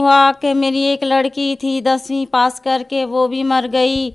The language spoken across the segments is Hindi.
हुआ कि मेरी एक लड़की थी, दसवीं पास करके, वो भी मर गई।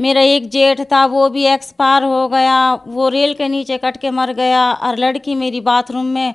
मेरा एक जेठ था, वो भी एक्सपायर हो गया। वो रेल के नीचे कट के मर गया और लड़की मेरी बाथरूम में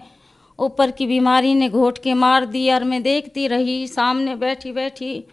ऊपर की बीमारी ने घोट के मार दी और मैं देखती रही, सामने बैठी बैठी।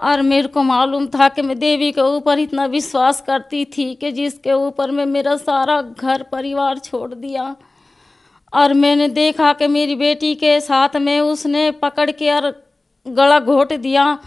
और मेरे को मालूम था कि मैं देवी के ऊपर इतना विश्वास करती थी कि जिसके ऊपर मैं मेरा सारा घर, परिवार छोड़ दिया। और मैंने देखा कि मेरी बेटी के साथ में उसने पकड़ के और गला घोट दिया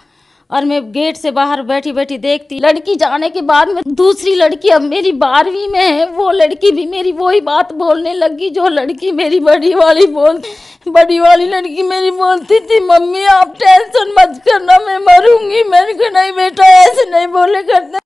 और मैं गेट से बाहर बैठी बैठी देखती लड़की जाने के बाद में दूसरी लड़की अब मेरी बारहवीं में है वो लड़की भी मेरी वही बात बोलने लगी जो लड़की मेरी बड़ी वाली बोल बड़ी वाली लड़की मेरी बोलती थी मम्मी आप टेंशन मत करना मैं मरूँगी। मैंने कहा नहीं बेटा ऐसे नहीं बोले करते।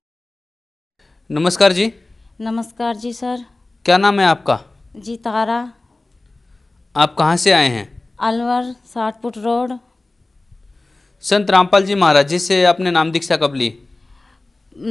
नमस्कार जी। नमस्कार जी सर। क्या नाम है आपका? जी तारा। आप कहाँ से आए हैं? अलवर साठ फुट रोड। संत रामपाल जी महाराज जी से आपने नाम दीक्षा कब ली?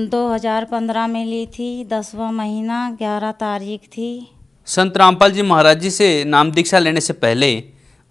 2015 में ली थी दसवां महीना 11 तारीख थी। संत रामपाल जी महाराज जी से नाम दीक्षा लेने से पहले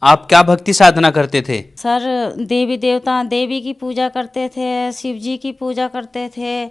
आप क्या भक्ति साधना करते थे? सर देवी देवता देवी की पूजा करते थे शिव जी की पूजा करते थे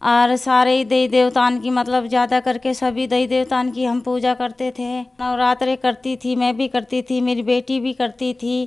और सारे देवी देवतान की मतलब ज़्यादा करके सभी देवी देवतान की हम पूजा करते थे। नवरात्रे करती थी मैं भी करती थी मेरी बेटी भी करती थी।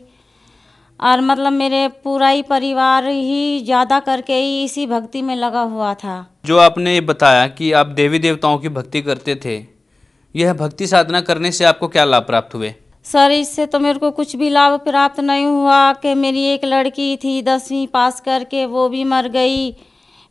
और मतलब मेरे पूरा ही परिवार ही ज़्यादा करके ही इसी भक्ति में लगा हुआ था। जो आपने ये बताया कि आप देवी देवताओं की भक्ति करते थे यह भक्ति साधना करने से आपको क्या लाभ प्राप्त हुए? सर इससे तो मेरे को कुछ भी लाभ प्राप्त नहीं हुआ कि मेरी एक लड़की थी दसवीं पास करके वो भी मर गई।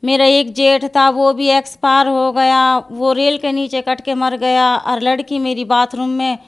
मेरा एक जेठ था वो भी एक्सपायर हो गया वो रेल के नीचे कट के मर गया और लड़की मेरी बाथरूम में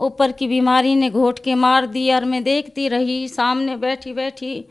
ऊपर की बीमारी ने घोट के मार दी और मैं देखती रही, सामने बैठी बैठी।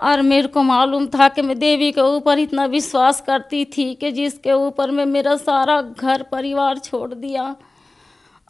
और मेरे को मालूम था कि मैं देवी के ऊपर इतना विश्वास करती थी कि जिसके ऊपर मैं मेरा सारा घर परिवार छोड़ दिया।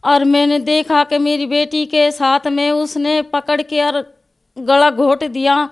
और मैंने देखा कि मेरी बेटी के साथ में उसने पकड़ के और गला घोट दिया।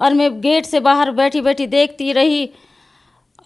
और मैं गेट से बाहर बैठी बैठी देखती रही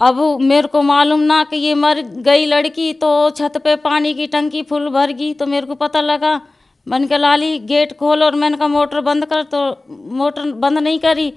अब मेरे को मालूम ना कि ये मर गई लड़की तो छत पे पानी की टंकी फुल भर गई तो मेरे को पता लगा। मैंने कहा, लाली, गेट खोल और मैंने कहा, मोटर बंद कर। तो मोटर बंद नहीं करी।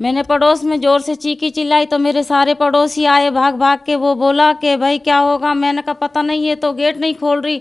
मैंने पड़ोस में ज़ोर से चीखी चिल्लाई तो मेरे सारे पड़ोसी आए भाग भाग के। वो बोला कि, भाई, क्या होगा? मैंने कहा, पता नहीं है तो गेट नहीं खोल रही।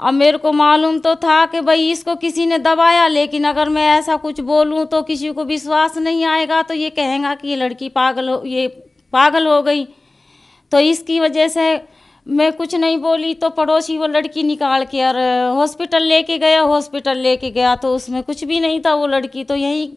अब मेरे को मालूम तो था कि, भाई, इसको किसी ने दबाया, लेकिन अगर मैं ऐसा कुछ बोलूँ तो किसी को विश्वास नहीं आएगा। तो ये कहेंगा कि ये लड़की पागल हो, ये पागल हो गई। तो इसकी वजह से मैं कुछ नहीं बोली तो पड़ोसी वो लड़की निकाल के और हॉस्पिटल लेके गया, हॉस्पिटल लेके गया तो उसमें कुछ भी नहीं था वो लड़की। तो यहीं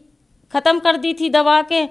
ख़त्म कर दी थी दबा के।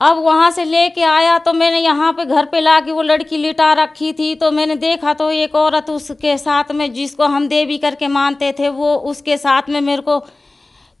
अब वहाँ से लेके आया तो मैंने यहाँ पे घर पे ला के वो लड़की लिटा रखी थी। तो मैंने देखा तो एक औरत उसके साथ में, जिसको हम देवी करके मानते थे, वो उसके साथ में मेरे को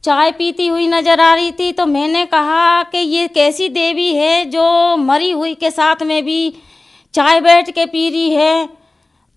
चाय पीती हुई नज़र आ रही थी तो मैंने कहा कि ये कैसी देवी है जो मरी हुई के साथ में भी चाय बैठ के पी रही है।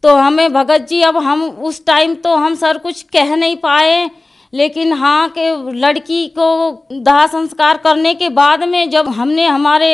तो हमें भगत जी, अब हम उस टाइम तो हम सर कुछ कह नहीं पाए, लेकिन हाँ कि लड़की को दाह संस्कार करने के बाद में जब हमने हमारे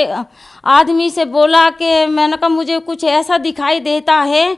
आदमी से बोला कि मैंने कहा, मुझे कुछ ऐसा दिखाई देता है,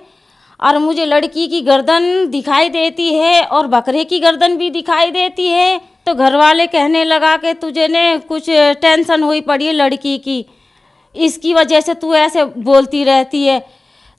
और मुझे लड़की की गर्दन दिखाई देती है और बकरे की गर्दन भी दिखाई देती है तो घर वाले कहने लगा कि तुझे ने कुछ टेंशन हुई पड़ी है लड़की की। इसकी वजह से तू ऐसे बोलती रहती है।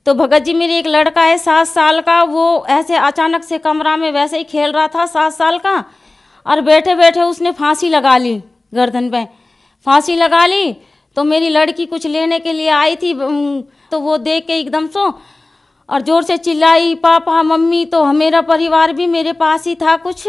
तो भगत जी, मेरी एक लड़का है, सात साल का, वो ऐसे अचानक से कमरा में वैसे ही खेल रहा था सात साल का, और बैठे बैठे उसने फांसी लगा ली, गर्दन पे। फांसी लगा ली तो मेरी लड़की कुछ लेने के लिए आई थी तो वो देख के एकदम सो, और ज़ोर से चिल्लाई, पापा, मम्मी तो मेरा परिवार भी मेरे पास ही था कुछ।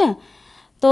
तो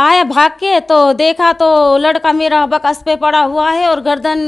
आया भाग के तो देखा तो लड़का मेरा बकस पे पड़ा हुआ है और गर्दन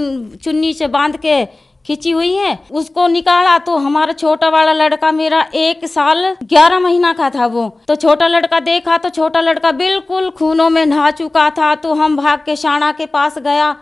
चुन्नी से बाँध के खिंची हुई है। उसको निकाला तो हमारा छोटा वाला लड़का मेरा एक साल ग्यारह महीना का था वो। तो छोटा लड़का देखा तो छोटा लड़का बिल्कुल खूनों में नहा चुका था। तो हम भाग के शाणा के पास गया।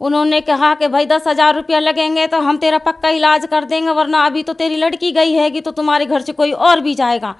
उन्होंने कहा कि भाई दस हज़ार रुपया लगेंगे तो हम तेरा पक्का इलाज कर देंगे, वरना अभी तो तेरी लड़की गई हैगी तो तुम्हारे घर से कोई और भी जाएगा।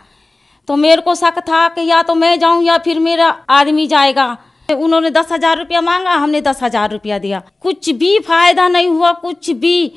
तो मेरे को शक था कि या तो मैं जाऊँ या फिर मेरा आदमी जाएगा। उन्होंने दस हज़ार रुपया मांगा, हमने दस हज़ार रुपया दिया। कुछ भी फ़ायदा नहीं हुआ, कुछ भी।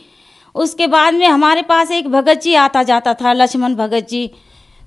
उसके बाद में हमारे पास एक भगत जी आता जाता था, लक्ष्मण भगत जी।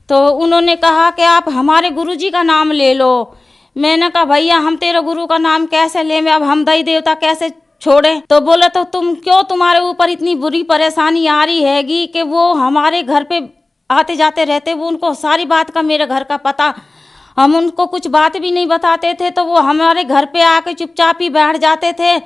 तो उन्होंने कहा कि आप हमारे गुरु जी का नाम ले लो। मैंने कहा, भैया, हम तेरे गुरु का नाम कैसे ले अब हम दई देवता कैसे छोड़े? तो बोले तो तुम क्यों तुम्हारे ऊपर इतनी बुरी परेशानी आ रही हैगी कि वो हमारे घर पे आते जाते रहते, वो उनको सारी बात का मेरे घर का पता। हम उनको कुछ बात भी नहीं बताते थे तो वो हमारे घर पे आके चुपचाप ही बैठ जाते थे।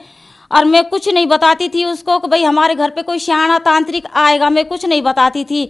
और मैं कुछ नहीं बताती थी उसको कि भाई हमारे घर पे कोई सियाणा तांत्रिक आएगा, मैं कुछ नहीं बताती थी।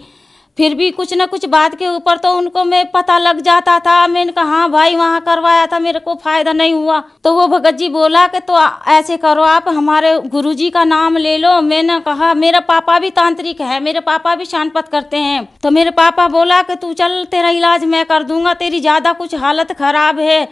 फिर भी कुछ ना कुछ बात के ऊपर तो उनको मैं पता लग जाता था। मैंने कहा हाँ भाई, वहाँ करवाया था, मेरे को फ़ायदा नहीं हुआ। तो वो भगत जी बोला कि तो ऐसे करो, आप हमारे गुरुजी का नाम ले लो। मैंने कहा, मेरा पापा भी तांत्रिक है, मेरे पापा भी शानपत करते हैं। तो मेरे पापा बोला कि, तू चल, तेरा इलाज मैं कर दूँगा, तेरी ज़्यादा कुछ हालत खराब है।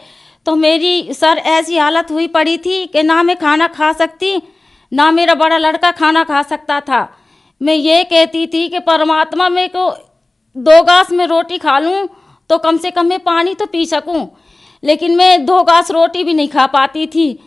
तो मेरी सर ऐसी हालत हुई पड़ी थी कि ना मैं खाना खा सकती, ना मेरा बड़ा लड़का खाना खा सकता था। मैं ये कहती थी कि परमात्मा मेरे को दो गास में रोटी खा लूँ तो कम से कम मैं पानी तो पी सकूँ। लेकिन मैं दो गास रोटी भी नहीं खा पाती थी।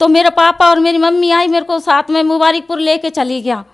तो मेरे पापा और मेरी मम्मी आई, मेरे को साथ में मुबारकपुर लेके चली गया।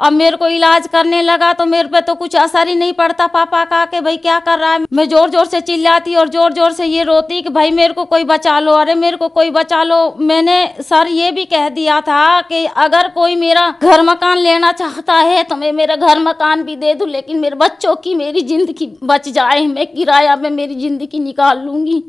अब मेरे को इलाज करने लगा तो मेरे पे तो कुछ असर ही नहीं पड़ता। पापा का कि भाई क्या कर रहा है? मैं ज़ोर ज़ोर से चिल्लाती और ज़ोर ज़ोर से ये रोती कि भाई मेरे को कोई बचा लो। अरे मेरे को कोई बचा लो। मैंने सर ये भी कह दिया था कि अगर कोई मेरा घर मकान लेना चाहता है तो मैं मेरा घर मकान भी दे दूँ, लेकिन मेरे बच्चों की मेरी ज़िंदगी बच जाए। मैं किराया में मेरी ज़िंदगी निकाल लूँगी।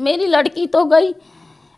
मेरी लड़की तो गई।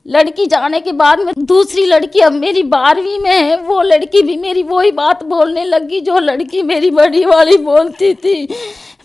लड़की जाने के बाद में दूसरी लड़की अब मेरी बारहवीं में है, वो लड़की भी मेरी वही बात बोलने लगी जो लड़की मेरी बड़ी वाली बोलती थी।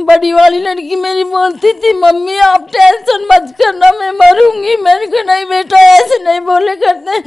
बड़ी वाली लड़की मेरी बोलती थी, मम्मी, आप टेंशन मत करना, मैं मरूँगी। मैंने कहा, नहीं बेटा, ऐसे नहीं बोले करते।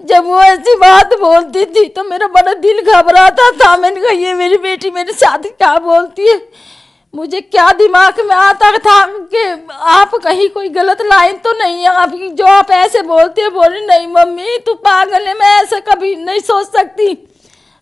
जब वो ऐसी बात बोलती थी तो मेरा बड़ा दिल घबराता था। मैंने कहा, ये मेरी बेटी मेरे साथ क्या बोलती है? मुझे क्या दिमाग में आता था कि आप कहीं कोई गलत लाइन तो नहीं है? आपकी जो आप ऐसे बोलते हो, बोले, नहीं मम्मी, तू पागल है, मैं ऐसा कभी नहीं सोच सकती।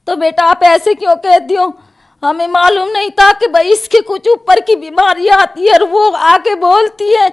तो बेटा, आप ऐसे क्यों कहती हो? हमें मालूम नहीं था कि भाई इसके कुछ ऊपर की बीमारी आती है और वो आके बोलती है।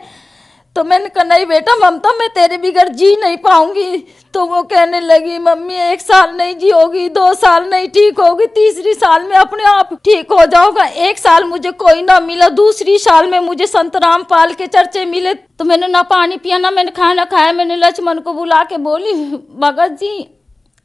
तो मैंने कहा, नहीं बेटा, ममता, मैं तेरे बिगड़ जी नहीं पाऊँगी। तो वो कहने लगी, मम्मी, एक साल नहीं जी होगी, दो साल नहीं ठीक होगी, तीसरी साल में अपने आप ठीक हो जाओगा। एक साल मुझे कोई ना मिला, दूसरी साल में मुझे संत राम पाल के चर्चे मिले। तो मैंने ना पानी पिया, ना मैंने खाना खाया, मैंने लक्ष्मण को बुला के बोली, भगत जी,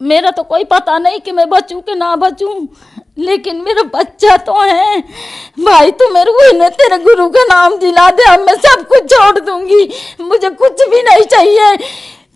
मेरा तो कोई पता नहीं कि मैं बचूं कि ना बचूं, लेकिन मेरा बच्चा तो है। भाई, तू मेरे को इन्हें तेरे गुरु का नाम दिला दे, अब मैं सब कुछ छोड़ दूँगी। मुझे कुछ भी नहीं चाहिए।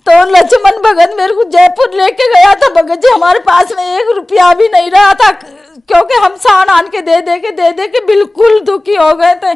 तो लक्ष्मण भगत मेरे को जयपुर लेके गया था, भगत जी, हमारे पास में एक रुपया भी नहीं रहा था, क्योंकि हम सान आन के दे दे के, दे दे के बिल्कुल दुखी हो गए थे।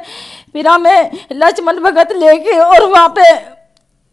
फिर हमें लक्ष्मण भगत लेके और वहाँ पे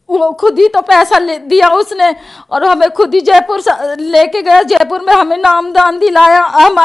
वो खुद ही तो पैसा ले, दिया उसने, और हमें खुद ही जयपुर लेके गया। जयपुर में हमें नाम दान दिलाया। हम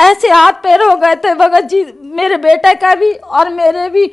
ऐसे हाथ पैर हो गए थे, भगत जी, मेरे बेटे का भी और मेरे भी।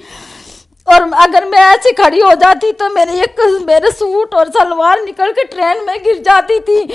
और अगर मैं ऐसी खड़ी हो जाती तो मेरे एक मेरे सूट और सलवार निकल के ट्रेन में गिर जाती थी।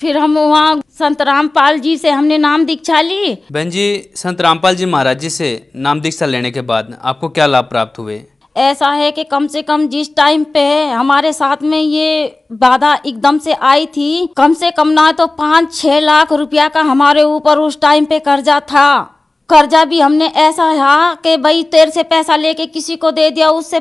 फिर हम वहाँ संत रामपाल जी से हमने नाम दीक्षा ली। बहन जी संत रामपाल जी महाराज जी से नाम दीक्षा लेने के बाद आपको क्या लाभ प्राप्त हुए? ऐसा है कि कम से कम जिस टाइम पे हमारे साथ में ये बाधा एकदम से आई थी कम से कम ना तो पाँच छः लाख रुपया का हमारे ऊपर उस टाइम पे कर्जा था। कर्जा भी हमने ऐसा है कि भाई तेरे से पैसा लेके किसी को दे दिया उससे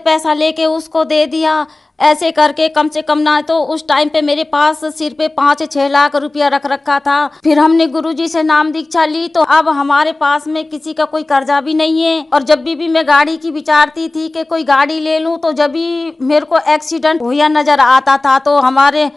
पैसा लेके उसको दे दिया ऐसे करके कम से कम ना तो उस टाइम पे मेरे पास सिर पे पाँच छः लाख रुपया रख रखा था। फिर हमने गुरुजी से नाम दीक्षा ली तो अब हमारे पास में किसी का कोई कर्जा भी नहीं है। और जब भी, भी मैं गाड़ी की विचारती थी कि कोई गाड़ी ले लूँ तो जब भी मेरे को एक्सीडेंट हुआ नज़र आता था तो हमारे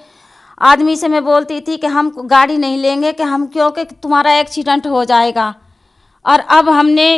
आदमी से मैं बोलती थी कि हम गाड़ी नहीं लेंगे कि हम क्योंकि तुम्हारा एक्सीडेंट हो जाएगा। और अब हमने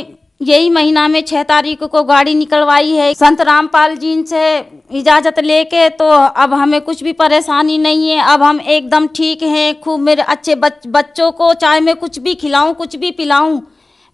यही महीना में छह तारीख को गाड़ी निकलवाई है। संत रामपाल जी से इजाज़त लेके तो अब हमें कुछ भी परेशानी नहीं है। अब हम एकदम ठीक हैं। खूब मेरे अच्छे बच, बच्चों को चाहे मैं कुछ भी खिलाऊं कुछ भी पिलाऊं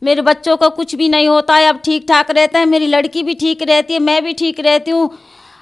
मेरे बच्चों को कुछ भी नहीं होता है। अब ठीक ठाक रहते हैं। मेरी लड़की भी ठीक रहती है। मैं भी ठीक रहती हूँ।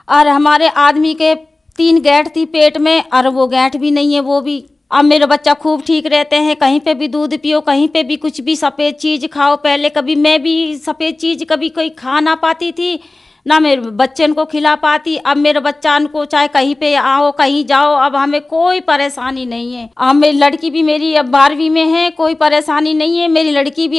और हमारे आदमी के तीन गैठ थी पेट में और वो गैठ भी नहीं है। वो भी अब मेरा बच्चा खूब ठीक रहते हैं, कहीं पे भी दूध पियो, कहीं पे भी कुछ भी सफ़ेद चीज़ खाओ, पहले कभी मैं भी सफ़ेद चीज़ कभी कोई खा ना पाती थी। ना मेरे बच्चे को खिला पाती, अब मेरे बच्चान को चाहे कहीं पे आओ, कहीं जाओ, अब हमें कोई परेशानी नहीं है। अब मेरी लड़की भी मेरी अब बारहवीं में है, कोई परेशानी नहीं है, मेरी लड़की भी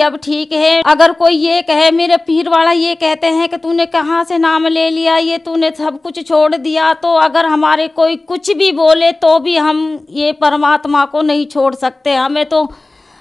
अब ठीक है। अगर कोई ये कहे, मेरे पीर वाला ये कहते हैं कि तूने कहाँ से नाम ले लिया, ये तूने सब कुछ छोड़ दिया तो अगर हमारे कोई कुछ भी बोले तो भी हम ये परमात्मा को नहीं छोड़ सकते। हमें तो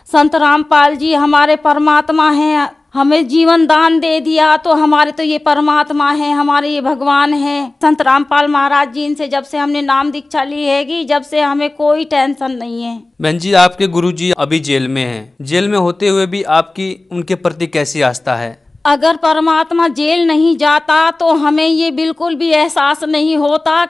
संत रामपाल जी हमारे परमात्मा हैं हमें जीवन दान दे दिया तो हमारे तो ये परमात्मा है, हमारे ये भगवान है। संत रामपाल महाराज जी, इनसे जब से हमने नाम दीक्षा ली हैगी, जब से हमें कोई टेंशन नहीं है। बहन जी, आपके गुरु जी अभी जेल में हैं। जेल में होते हुए भी आपकी, उनके प्रति कैसी आस्था है? अगर परमात्मा जेल नहीं जाता तो हमें ये बिल्कुल भी एहसास नहीं होता।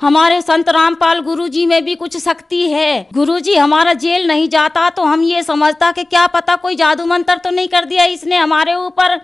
हमारे संत रामपाल गुरुजी में भी कुछ शक्ति है। गुरुजी, हमारा जेल नहीं जाता तो हम ये समझता कि क्या पता कोई जादू मंत्र तो नहीं कर दिया इसने हमारे ऊपर।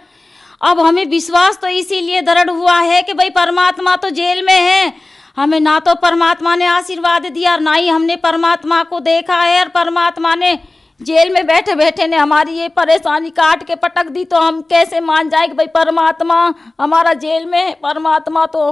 अब हमें विश्वास तो इसीलिए दृढ़ हुआ है कि भाई परमात्मा तो जेल में है। हमें ना तो परमात्मा ने आशीर्वाद दिया, ना ही हमने परमात्मा को देखा है और परमात्मा ने जेल में बैठे बैठे ने हमारी ये परेशानी काट के पटक दी तो हम कैसे मान जाए कि भाई परमात्मा हमारा जेल में है परमात्मा तो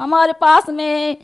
हमारे पास में है।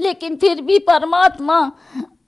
लेकिन फिर भी परमात्मा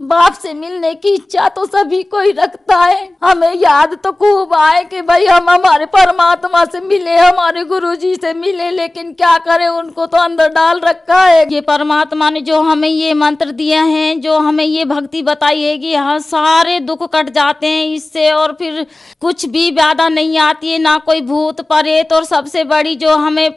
बाप से मिलने की इच्छा तो सभी को ही रखता है। हमें याद तो खूब आए कि भाई हम हमारे परमात्मा से मिले, हमारे गुरुजी से मिले, लेकिन क्या करें, उनको तो अंदर डाल रखा है। ये परमात्मा ने जो हमें ये मंत्र दिया है, जो हमें ये भक्ति बताई है कि हाँ सारे दुख कट जाते हैं इससे और फिर कुछ भी ज़्यादा नहीं आती है, ना कोई भूत, परेत और सबसे बड़ी जो हमें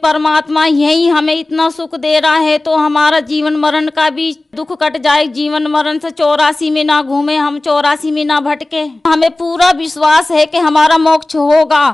परमात्मा यही हमें इतना सुख दे रहा है तो हमारा जीवन मरण का भी दुख कट जाए। जीवन मरण से चौरासी में ना घूमे, हम चौरासी में ना भटके। हमें पूरा विश्वास है कि हमारा मोक्ष होगा।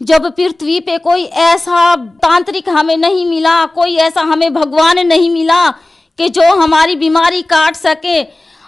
जब पृथ्वी पे कोई ऐसा तांत्रिक हमें नहीं मिला, कोई ऐसा हमें भगवान नहीं मिला कि जो हमारी बीमारी काट सके,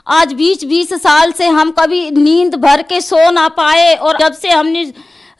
आज बीस बीस साल से हम कभी नींद भर के सो ना पाए और जब से हमने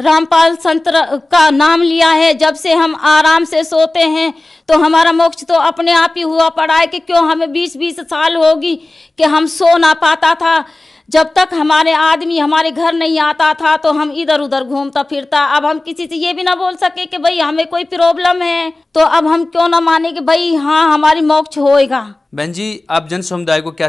रामपाल संत का नाम लिया है। जब से हम आराम से सोते हैं तो हमारा मोक्ष तो अपने आप ही हुआ पड़ा है कि क्यों हमें बीस बीस साल होगी कि हम सो ना पाता था। जब तक हमारे आदमी हमारे घर नहीं आता था तो हम इधर उधर घूमता फिरता। अब हम किसी से ये भी ना बोल सके कि भाई, हमें कोई प्रॉब्लम है। तो अब हम क्यों ना माने कि भाई हाँ हमारी मोक्ष होएगा। बहन जी, आप जन समुदाय को क्या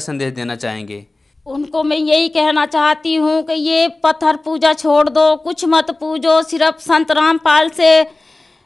संदेश देना चाहेंगे? उनको मैं यही कहना चाहती हूँ कि ये पत्थर पूजा छोड़ दो, कुछ मत पूजो, सिर्फ़ संत रामपाल से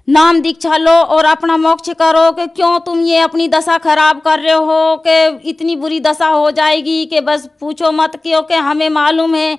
नाम दीक्षा लो और अपना मोक्ष करो कि क्यों तुम ये अपनी दशा खराब कर रहे हो कि इतनी बुरी दशा हो जाएगी कि बस पूछो मत क्योंकि हमें मालूम है।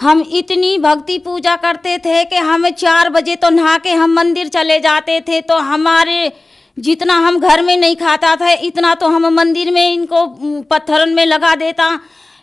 हम इतनी भक्ति पूजा करते थे कि हम चार बजे तो नहा के हम मंदिर चले जाते थे तो हमारे जितना हम घर में नहीं खाता था, इतना तो हम मंदिर में इनको पत्थरन में लगा देता।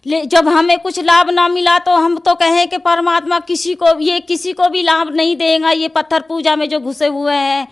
ले जब हमें कुछ लाभ ना मिला तो हम तो कहें कि परमात्मा किसी को ये किसी को भी लाभ नहीं देगा ये पत्थर पूजा में जो घुसे हुए हैं।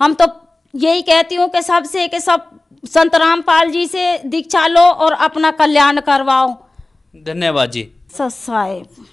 हम तो यही कहती हूँ कि सबसे कि सब संत रामपाल जी से दीक्षा लो और अपना कल्याण करवाओ। धन्यवाद जी। साहेब।